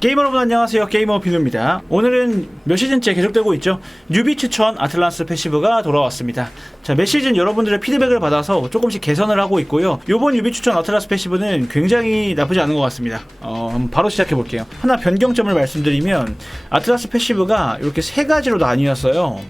게이머 여러분 안녕하세요. 게이머 비누입니다. 오늘은 몇 시즌째 계속되고 있죠? 뉴비 추천 아틀란스 패시브가 돌아왔습니다. 자몇 시즌 여러분들의 피드백을 받아서 조금씩 개선을 하고 있고요. 요번 뉴비 추천 아틀란스 패시브는 굉장히 나쁘지 않은 것 같습니다. 어, 바로 시작해 볼게요. 하나 변경점을 말씀드리면 아틀란스 패시브가 이렇게 세 가지로 나뉘었어요.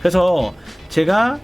그래서 제가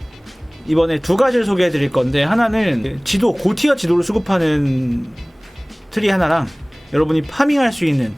이번에 두 가지를 소개해 드릴 건데 하나는 지도 고티어 지도를 수급하는 트리 하나랑 여러분이 파밍할 수 있는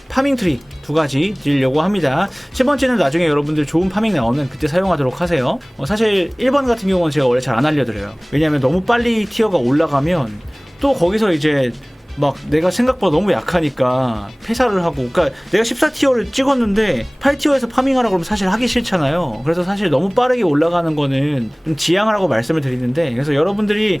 파밍 트리 두 가지 드리려고 합니다. 세 번째는 나중에 여러분들 좋은 파밍 나오면 그때 사용하도록 하세요. 어, 사실 1번 같은 경우는 제가 원래 잘 안 알려드려요. 왜냐하면 너무 빨리 티어가 올라가면 또 거기서 이제 막 내가 생각보다 너무 약하니까 폐사를 하고 그러니까 내가 14티어를 찍었는데 8티어에서 파밍하라고 그러면 사실 하기 싫잖아요. 그래서 사실 너무 빠르게 올라가는 거는 좀 지양하라고 말씀을 드리는데 그래서 여러분들이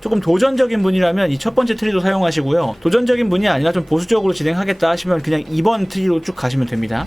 조금 도전적인 분이라면 이 첫 번째 트리도 사용하시고요. 도전적인 분이 아니라 좀 보수적으로 진행하겠다 하시면 그냥 2번 트리로 쭉 가시면 됩니다.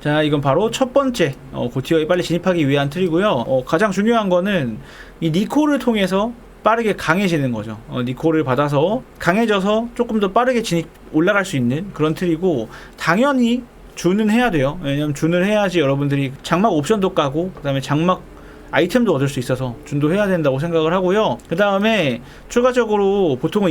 자 이건 바로 첫 번째 어, 고티어에 빨리 진입하기 위한 트리고요. 어, 가장 중요한 거는 이 니코를 통해서 빠르게 강해지는 거죠. 어, 니코를 받아서 강해져서 조금 더 빠르게 진입 올라갈 수 있는 그런 틀이고 당연히 주는 해야 돼요. 왜냐면 주는 해야지 여러분들이 장막 옵션도 까고 그다음에 장막 아이템도 얻을 수 있어서 준도 해야 된다고 생각을 하고요. 그 다음에 추가적으로 보통은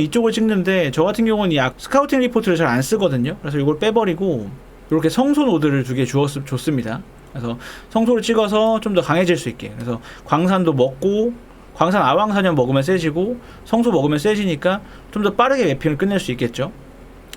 이쪽을 찍는데 저 같은 경우는 이 아- 스카우팅 리포트를 잘 안 쓰거든요. 그래서 이걸 빼버리고 이렇게 성소 노드를 두 개 주었 줬습니다. 그래서 성소를 찍어서 좀 더 강해질 수 있게. 그래서 광산도 먹고 광산 아왕사냥 먹으면 세지고 성소 먹으면 세지니까 좀 더 빠르게 맵핑을 끝낼 수 있겠죠.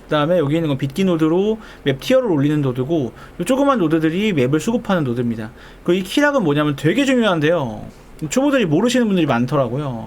그다음에 여기 있는 건 빗기 노드로 맵 티어를 올리는 노드고 이 조그만 노드들이 맵을 수급하는 노드입니다. 그리고 이 키락은 뭐냐면 되게 중요한데요. 초보들이 모르시는 분들이 많더라고요.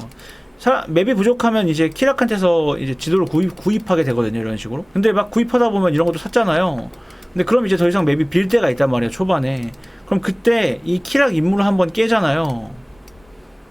사- 맵이 부족하면 이제 키락한테서 이제 지도를 구입, 구입하게 되거든요. 이런 식으로. 근데 막 구입하다 보면 이런 것도 샀잖아요. 근데 그럼 이제 더 이상 맵이 빌 때가 있단 말이에요. 초반에. 그럼 그때 이 키락 임무를 한번 깨잖아요.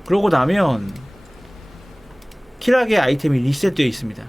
그러고 나면 키락의 아이템이 리셋되어 있습니다.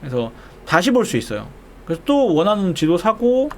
그래서 다시 볼 수 있어요. 그래서 또 원하는 지도 사고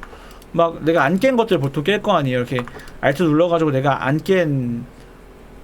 막 내가 안 깬 것들 보통 깰 거 아니에요. 이렇게 알트 눌러가지고 내가 안 깬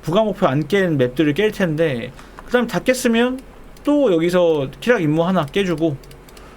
부가 목표 안 깬 맵들을 깰 텐데 그다음에 다 깼으면 또 여기서 키락 임무 하나 깨주고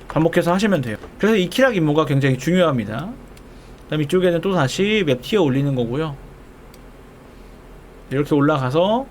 반복해서 하시면 돼요. 그래서 이 키락 임무가 굉장히 중요합니다. 그다음 이쪽에는 또 다시 맵 티어 올리는 거고요. 이렇게 올라가서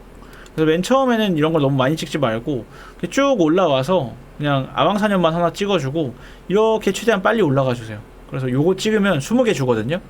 그래서 맨 처음에는 이런 걸 너무 많이 찍지 말고 쭉 올라와서 그냥 아왕사년만 하나 찍어주고 이렇게 최대한 빨리 올라가 주세요. 그래서 요거 찍으면 20개 주거든요.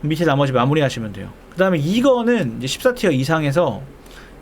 밑에 나머지 마무리 하시면 돼요. 그 다음에 이거는 이제 14티어 이상에서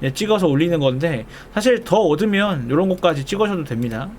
이제 찍어서 올리는 건데 사실 더 얻으면 이런 것까지 찍으셔도 됩니다.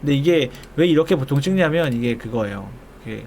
근데 이게 왜 이렇게 보통 찍냐면 이게 그거예요. 이게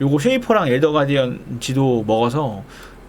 요거 쉐이퍼랑 엘더 가디언 지도 먹어서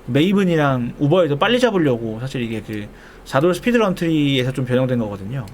메이븐이랑 우버에도 빨리 잡으려고 사실 이게 그 자돌 스피드 런 트리에서 좀 변형된 거거든요.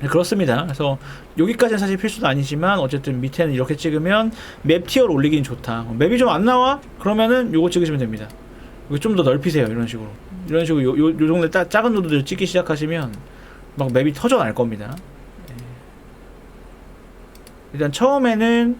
네, 그렇습니다. 그래서 여기까지는 사실 필수도 아니지만 어쨌든 밑에는 이렇게 찍으면 맵 티어를 올리긴 좋다. 맵이 좀 안 나와? 그러면은 요거 찍으시면 됩니다. 이거 좀 더 넓히세요. 이런 식으로. 이런 식으로 요, 요, 요 정도 딱 작은 노드들 찍기 시작하시면 막 맵이 터져 날 겁니다. 네. 일단 처음에는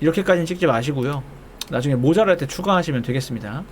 이렇게까지는 찍지 마시고요. 나중에 모자랄 때 추가하시면 되겠습니다.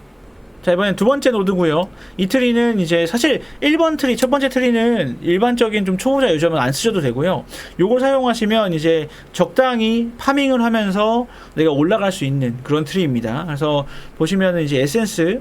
자 이번엔 두 번째 노드고요. 이 트리는 이제 사실 1번 트리 첫 번째 트리는 일반적인 좀 초보자 유저면 안 쓰셔도 되고요. 요걸 사용하시면 이제 적당히 파밍을 하면서 내가 올라갈 수 있는 그런 트리입니다. 그래서 보시면은 이제 에센스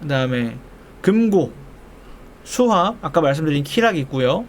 그 다음에 금고 수학 아까 말씀드린 키락 있고요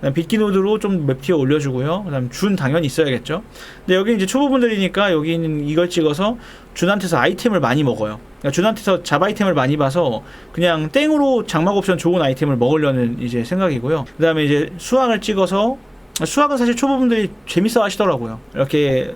그다음 빗기 노드로 좀 맵티어 올려주고요. 그다음 준 당연히 있어야겠죠. 근데 여기 이제 초보분들이니까 여기 있는 이걸 찍어서 준한테서 아이템을 많이 먹어요. 그러니까 준한테서 잡 아이템을 많이 봐서 그냥 땡으로 장막 옵션 좋은 아이템을 먹으려는 이제 생각이고요. 그다음에 이제 수학을 찍어서 수학은 사실 초보분들이 재밌어 하시더라고요. 이렇게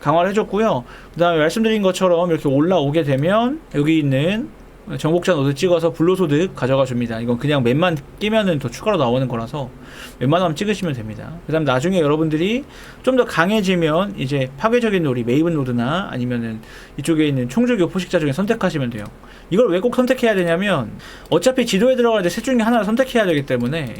강화를 해줬고요. 그 다음에 말씀드린 것처럼 이렇게 올라오게 되면 여기 있는 정복자 노드 찍어서 불로소득 가져가 줍니다. 이건 그냥 맵만 끼면은 더 추가로 나오는 거라서 웬만하면 찍으시면 됩니다. 그 다음 나중에 여러분들이 좀 더 강해지면 이제 파괴적인 놀이 메이븐 노드나 아니면은 이쪽에 있는 총조교 포식자 중에 선택하시면 돼요. 이걸 왜 꼭 선택해야 되냐면 어차피 지도에 들어갈 때 셋 중에 하나를 선택해야 되기 때문에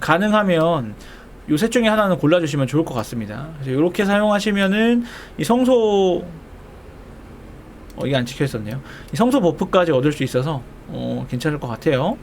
가능하면 요 셋 중에 하나는 골라주시면 좋을 것 같습니다. 그래서 이렇게 사용하시면은 이 성소 어, 이게 안 찍혀 있었네요. 이 성소 버프까지 얻을 수 있어서 어, 괜찮을 것 같아요.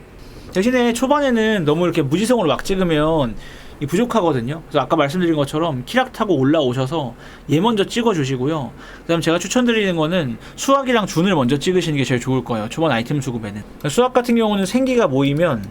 대신에 초반에는 너무 이렇게 무지성으로 막 찍으면 이 부족하거든요. 그래서 아까 말씀드린 것처럼 키락 타고 올라오셔서 얘 먼저 찍어 주시고요. 그다음 제가 추천드리는 거는 수학이랑 준을 먼저 찍으시는 게 제일 좋을 거예요. 초반 아이템 수급에는. 수학 같은 경우는 생기가 모이면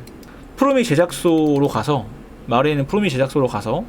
프로미 제작소로 가서 마을에 있는 프로미 제작소로 가서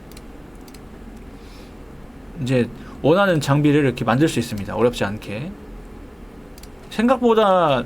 이제 원하는 장비를 이렇게 만들 수 있습니다. 어렵지 않게. 생각보다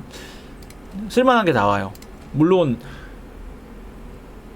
쓸만한 게 나와요. 물론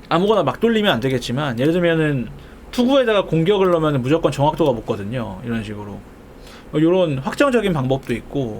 아무거나 막 돌리면 안 되겠지만 예를 들면은 투구에다가 공격을 넣으면 무조건 정확도가 붙거든요. 이런 식으로. 이런 확정적인 방법도 있고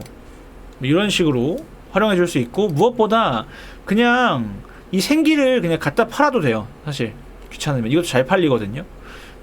뭐 이런 식으로 활용해 줄 수 있고 무엇보다 그냥 이 생기를 그냥 갖다 팔아도 돼요. 사실 귀찮으면 이것도 잘 팔리거든요.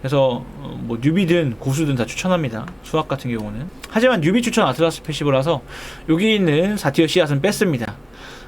그래서 어, 뭐 뉴비든 고수든 다 추천합니다. 수학 같은 경우는. 하지만 뉴비 추천 아틀라스 패시브라서 여기 있는 사티어 씨앗은 뺐습니다.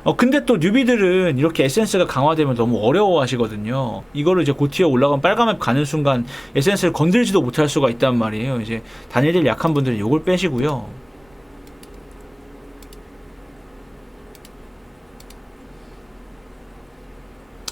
어 근데 또 뉴비들은 이렇게 에센스가 강화되면 너무 어려워 하시거든요. 이거를 이제 고티어 올라가면 빨간맵 가는 순간 에센스를 건들지도 못할 수가 있단 말이에요. 이제 단일일 약한 분들은 이걸 빼시고요.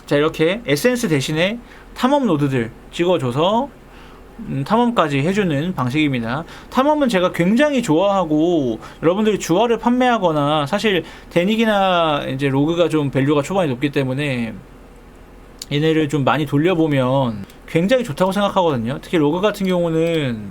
자 이렇게 에센스 대신에 탐험 노드들 찍어줘서 음, 탐험까지 해주는 방식입니다. 탐험은 제가 굉장히 좋아하고 여러분들이 주화를 판매하거나 사실 데닉이나 이제 로그가 좀 밸류가 초반에 높기 때문에 얘네를 좀 많이 돌려보면 굉장히 좋다고 생각하거든요. 특히 로그 같은 경우는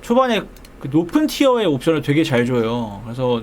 초반에 그 높은 티어의 옵션을 되게 잘 줘요. 그래서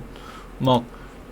막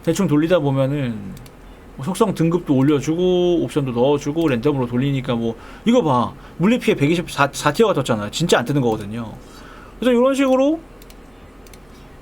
대충 돌리다 보면은 뭐 속성 등급도 올려주고 옵션도 넣어주고 랜덤으로 돌리니까 뭐 이거 봐. 물리 피해 124 4티어가 떴잖아요 진짜 안 뜨는 거거든요. 그래서 이런 식으로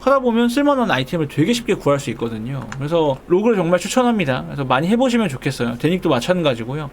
하다 보면 쓸만한 아이템을 되게 쉽게 구할 수 있거든요. 그래서 로그를 정말 추천합니다. 그래서 많이 해보시면 좋겠어요. 데닉도 마찬가지고요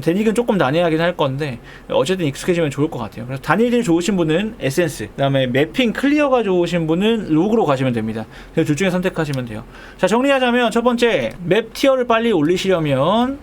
데닉은 조금 난해하긴 할 건데 어쨌든 익숙해지면 좋을 것 같아요. 그래서 단일이 좋으신 분은 에센스, 그다음에 매핑 클리어가 좋으신 분은 로그로 가시면 됩니다. 그래서 둘 중에 선택하시면 돼요. 자 정리하자면 첫 번째 맵 티어를 빨리 올리시려면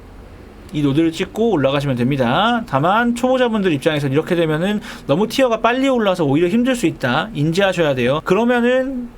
이 노드를 찍고 올라가시면 됩니다. 다만 초보자분들 입장에서는 이렇게 되면은 너무 티어가 빨리 올라서 오히려 힘들 수 있다. 인지하셔야 돼요. 그러면은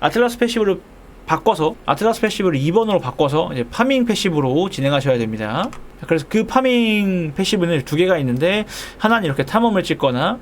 아틀라스 패시브를 바꿔서 아틀라스 패시브를 2번으로 바꿔서 이제 파밍 패시브로 진행하셔야 됩니다. 자, 그래서 그 파밍 패시브는 두 개가 있는데 하나는 이렇게 탐험을 찍거나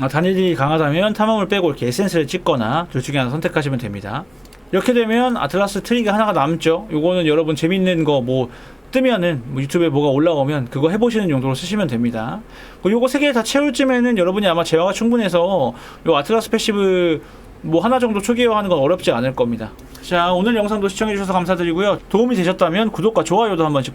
아, 단일이 강하다면 탐험을 빼고 이렇게 에센스를 찍거나 둘 중에 하나 선택하시면 됩니다. 이렇게 되면 아틀라스 트리가 하나가 남죠. 요거는 여러분 재밌는 거 뭐 뜨면은 뭐 유튜브에 뭐가 올라오면 그거 해보시는 용도로 쓰시면 됩니다. 그 요거 세 개 다 채울 쯤에는 여러분이 아마 재화가 충분해서 요 아틀라스 패시브 뭐 하나 정도 초기화하는 건 어렵지 않을 겁니다. 자 오늘 영상도 시청해주셔서 감사드리고요. 도움이 되셨다면 구독과 좋아요도 한 번씩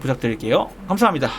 부탁드릴게요. 감사합니다.